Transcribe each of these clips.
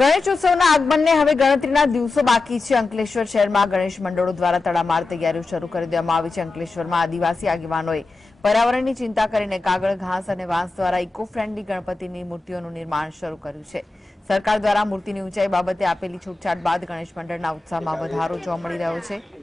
ગણેશ ઉત્સવના આગમનને હવે ગણતરીના દિવસો બાકી છે. અંકલેશ્વર શહેરમાં ગણેશ મંડળો દ્વારા તડામાર તૈયારીઓ શરૂ કરી દેવામાં આવી છે. અંકલેશ્વરમાં આદિવાસી આગેવાનોએ પર્યાવરણની ચિંતા કરીને કાગળ, ઘાસ અને વાંસ દ્વારા ઇકો ફ્રેન્ડલી ગણપતિની મૂર્તિઓનું નિર્માણ શરૂ કર્યું છે. સરકાર દ્વારા મૂર્તિની ઊંચાઈ બાબતે આપેલી છૂટછાટ બાદ ગણેશ મંડળના ઉત્સાહમાં વધારો જોવા મળી રહ્યો છે.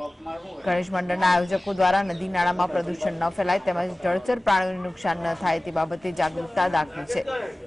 ગણેશ મંડળના આયોજકો દ્વારા નદી નાળામાં પ્રદૂષણ ન ફેલાય તેમજ જળચર પ્રાણીઓને નુકસાન ન થાય તે બાબતે જાગૃતતા દાખવી છે.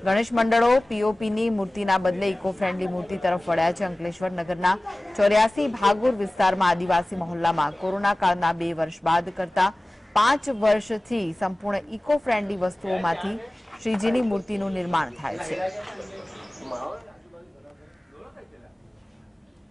ગણેશ મંડળો પીઓપીની મૂર્તિના બદલે ઇકો ફ્રેન્ડલી મૂર્તિ તરફ વળ્યા છે. અંકલેશ્વર નગરના ચોર્યાસી ભાગોર વિસ્તારમાં આદિવાસી મહોલ્લામાં કોરોના કાળના બે વર્ષ બાદ કરતા પાંચ વર્ષથી સંપૂર્ણ ઇકો ફ્રેન્ડલી વસ્તુઓમાંથી શ્રીજીની મૂર્તિનું નિર્માણ થાય છે.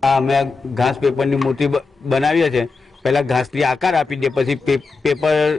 અમે ઘાસ પેપરની મૂર્તિ બનાવીએ છીએ પહેલાં ઘાસથી આકાર આપી દે પછી પેપર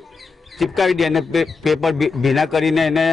ચિપકાવી દે અને પેપર ભીના કરીને એને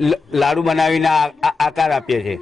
લ- લાડુ બનાવીને આકાર આપીએ છીએ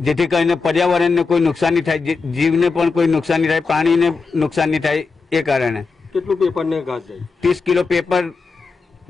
જેથી કરીને પર્યાવરણને કોઈ નુકસાન નહીં થાય જીવને પણ કોઈ નુકસાન નહીં થાય પાણીને નુકસાન નહીં થાય એ કારણે. કેટલું પેપરને ઘાસ જાય? ત્રીસ કિલો પેપર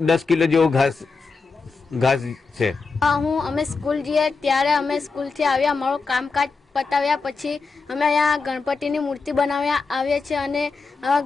દસ કિલો જેવો ઘાસ ઘાસ છે. હા હું અમે સ્કૂલ જઈએ ત્યારે અમે સ્કૂલથી આવ્યા અમારું કામકાજ પતાવ્યા પછી અમે અહીંયા ગણપતિની મૂર્તિ બનાવ્યા આવીએ છીએ અને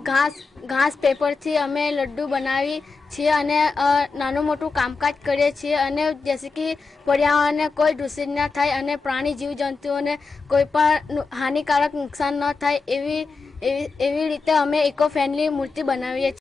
ઘાસ ઘાસ પેપરથી અમે લડ્ડુ બનાવી છીએ અને નાનું મોટું કામકાજ કરીએ છીએ અને જેસે કે પર્યાવરણને કોઈ દૂષિત ન થાય અને પ્રાણી, જીવજંતુઓને કોઈ પણ હાનિકારક નુકસાન ન થાય એવી એવી એવી રીતે અમે ઇકો ફ્રેન્ડલી મૂર્તિ બનાવીએ છીએ